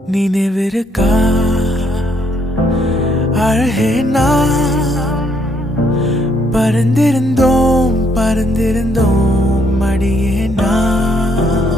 நினைவிருக்கா? அழகே நான் பறந்திருந்தோம் பறந்திருந்தோம் அடியே நான்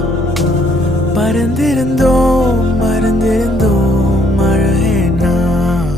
பறந்திருந்தோம் மறந்திருந்தோம் அழகே நான்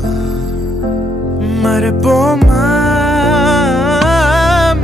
மறப்போமா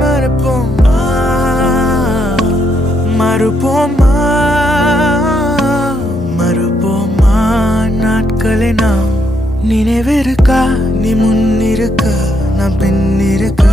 மறப்போமா? மறுப்போமா? மறுப்போமா? நாட்களே நாம் நினைவிருக்கா நீ முன்னிருக்க நான் பின்னிருக்க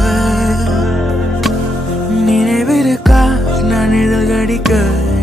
நினைவிருக்கா நான் இதழ் கடிக்க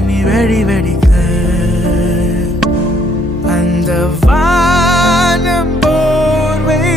நீ வெடி வெடிக்க. அந்த வானம் போர்வையானாலும்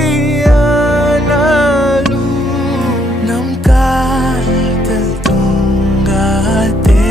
நம் காதல் தூங்காதே.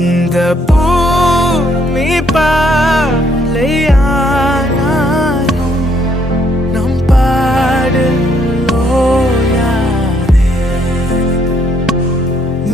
இந்த பூமி பா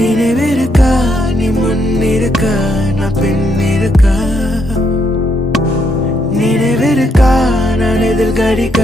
நினைவிருக்கா? நீ முன்னிருக்க? நான் பின்னிருக்க? நினைவிருக்கா? நான் எதிர்கடிக்க?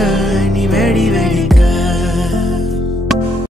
நீ வெடி வெடிக்க?